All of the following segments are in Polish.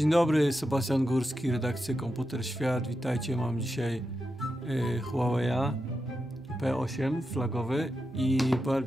Dzień dobry, Sebastian Górski, redakcja Komputer Świat. Witajcie, mam dzisiaj y, Huawei'a P8 flagowy i bar...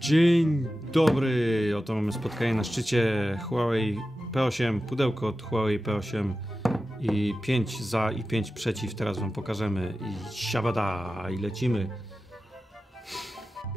Dzień dobry! Oto mamy spotkanie na szczycie Huawei P8, pudełko od Huawei P8 i 5 za i 5 przeciw. Teraz wam pokażemy i siabada i lecimy.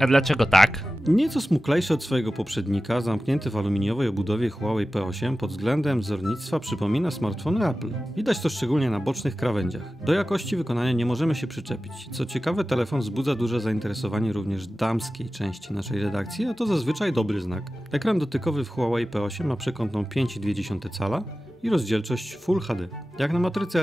A dlaczego tak? Nieco smuklejszy od swojego poprzednika, zamknięty w aluminiowej obudowie Huawei P8 pod względem wzornictwa przypomina smartfony Apple. Widać to szczególnie na bocznych krawędziach. Do jakości wykonania nie możemy się przyczepić. Co ciekawe, telefon wzbudza duże zainteresowanie również damskiej części naszej redakcji, a to zazwyczaj dobry znak. Ekran dotykowy w Huawei P8 ma przekątną 5,2 cala i rozdzielczość Full HD. Jak na matryce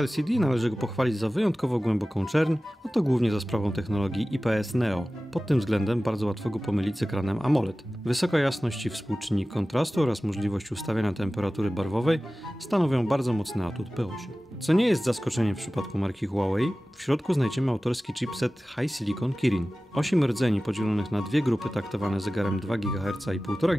LCD należy go pochwalić za wyjątkowo głęboką czern, a to głównie za sprawą technologii IPS Neo. Pod tym względem bardzo łatwo go pomylić z ekranem AMOLED. Wysoka jasność i współczynnik kontrastu oraz możliwość ustawiania temperatury barwowej stanowią bardzo mocny atut P8. Co nie jest zaskoczeniem w przypadku marki Huawei, w środku znajdziemy autorski chipset High Silicon Kirin. 8 rdzeni podzielonych na dwie grupy taktowane zegarem 2 GHz i 1,5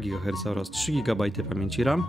GHz oraz 3 GB pamięci RAM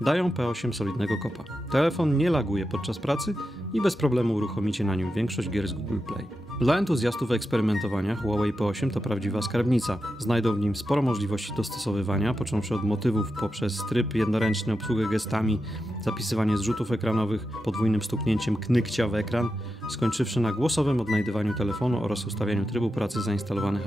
dają P8 solidnego kopa. Telefon nie laguje podczas pracy i bez problemu uruchomicie na nim większość gier z Google Play. Dla entuzjastów eksperymentowania Huawei P8 to prawdziwa skarbnica. Znajdą w nim sporo możliwości dostosowywania, począwszy od motywów poprzez tryb jednoręczny, obsługę gestami, zapisywanie zrzutów ekranowych, podwójnym stuknięciem knykcia w ekran, skończywszy na głosowym odnajdywaniu telefonu oraz ustawianiu trybu pracy zainstalowanych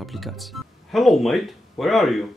aplikacji. Hello mate, where are you?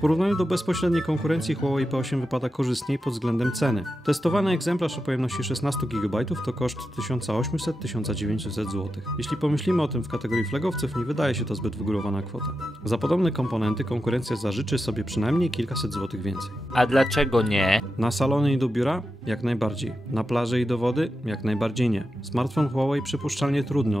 W porównaniu do bezpośredniej konkurencji Huawei P8 wypada korzystniej pod względem ceny. Testowany egzemplarz o pojemności 16 GB to koszt 1800-1900 zł. Jeśli pomyślimy o tym w kategorii flagowców, nie wydaje się to zbyt wygórowana kwota. Za podobne komponenty konkurencja zażyczy sobie przynajmniej kilkaset złotych więcej. A dlaczego nie? Na salony i do biura? Jak najbardziej. Na plaży i do wody? Jak najbardziej nie. Smartfon Huawei przypuszczalnie trudno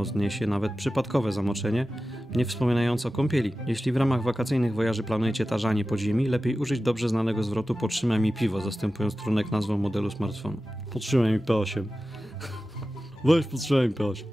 odniesie nawet przypadkowe zamoczenie, nie wspominając o kąpieli. Jeśli w ramach wakacyjnych wojaży planujecie tarzanie pod ziemi, lepiej użyć dobrze znanego zwrotu podtrzymaj mi piwo, zastępując trunek nazwą modelu smartfonu. Podtrzymaj mi P8. Weź podtrzymaj mi P8.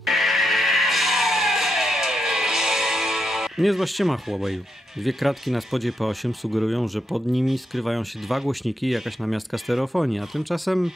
Niezła ściema Huawei. Dwie kratki na spodzie P8 sugerują, że pod nimi skrywają się dwa głośniki i jakaś namiastka stereofonii, a tymczasem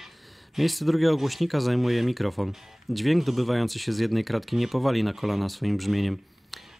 miejsce drugiego głośnika zajmuje mikrofon. Dźwięk dobywający się z jednej kratki nie powali na kolana swoim brzmieniem.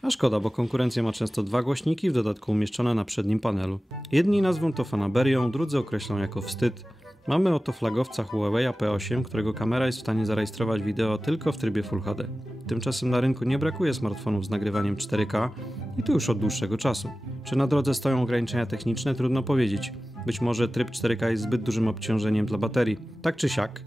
A szkoda, bo konkurencja ma często dwa głośniki, w dodatku umieszczone na przednim panelu. Jedni nazwą to fanaberią, drudzy określą jako wstyd. Mamy oto flagowca Huawei P8, którego kamera jest w stanie zarejestrować wideo tylko w trybie Full HD. Tymczasem na rynku nie brakuje smartfonów z nagrywaniem 4K i to już od dłuższego czasu. Czy na drodze stoją ograniczenia techniczne? Trudno powiedzieć. Być może tryb 4K jest zbyt dużym obciążeniem dla baterii. Tak czy siak,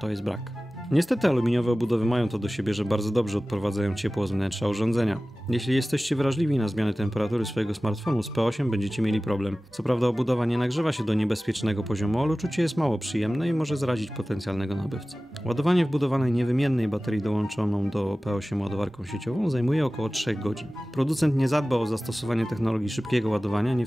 to jest brak. Niestety aluminiowe obudowy mają to do siebie, że bardzo dobrze odprowadzają ciepło z wnętrza urządzenia. Jeśli jesteście wrażliwi na zmiany temperatury swojego smartfonu z P8 będziecie mieli problem. Co prawda obudowa nie nagrzewa się do niebezpiecznego poziomu, ale uczucie jest mało przyjemne i może zrazić potencjalnego nabywcę. Ładowanie wbudowanej niewymiennej baterii dołączoną do P8 ładowarką sieciową zajmuje około 3 godzin. Producent nie zadbał o zastosowanie technologii szybkiego ładowania, nie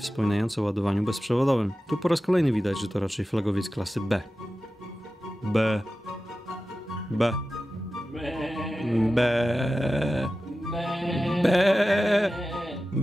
wspominając o ładowaniu bezprzewodowym. Tu po raz kolejny widać, że to raczej flagowiec klasy B. B. B. B. B. B.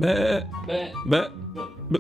B. B.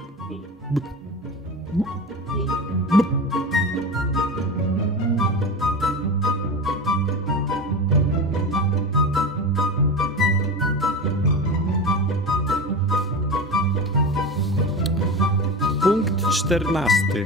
Punkt czternasty.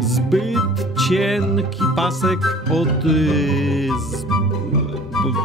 Zbyt cienki pasek od, od,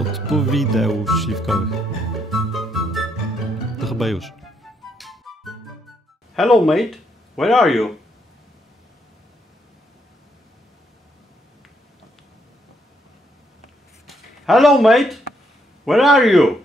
od powideł śliwkowych. To chyba już. Hello mate, where are you? Hello mate, where are you?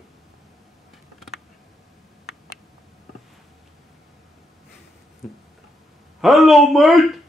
Hello mate,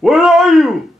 where are you?